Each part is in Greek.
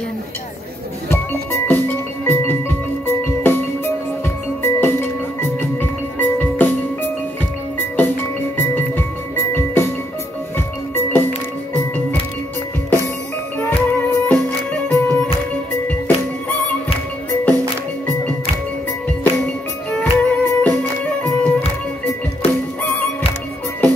Brilliant.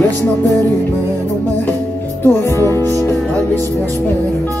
Λες να περιμένουμε το φως άλλης μιας μέρας.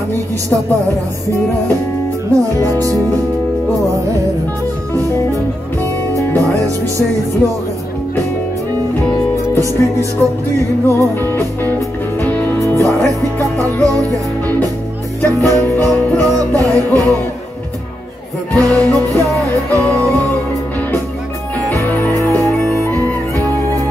Ανοίγεις τα παραθύρα να αλλάξει ο αέρας. Μα έσβησε η φλόγα το σπίτι σκοτεινό. Βαρέθηκα τα λόγια και φεύγω πρώτα εγώ. Δεν μένω πια εδώ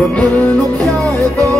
Δεν μένω πια εδώ.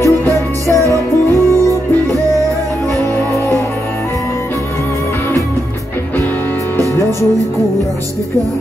Κι ούτε ξέρω που πηγαίνω. Μια ζωή κουραστικά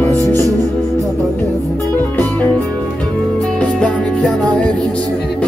μαζί σου να παλεύω. Φτάνει πια να έρχεσαι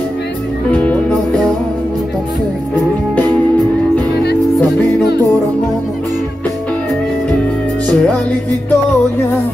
άλλη γειτόνια.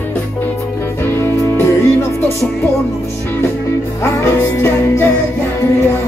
Και είναι αυτός ο πόνος αρρώστια και γιατριά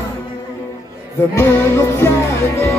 δεν μένω πια εδώ.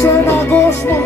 Σε έναν κόσμο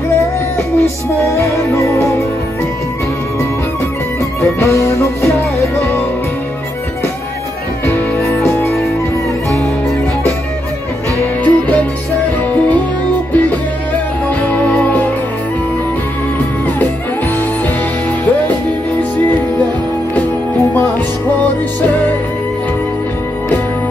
γκρεμισμένο δεν μένω πια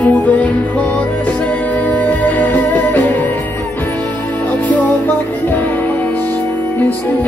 αγάπη που δεν χώρεσε τα πιο βαθιάς μας μυστικά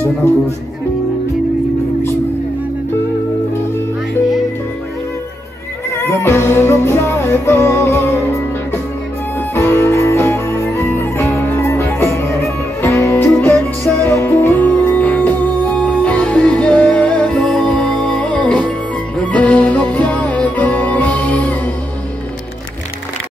σε έναν κόσμο Δεν μένω πια εδώ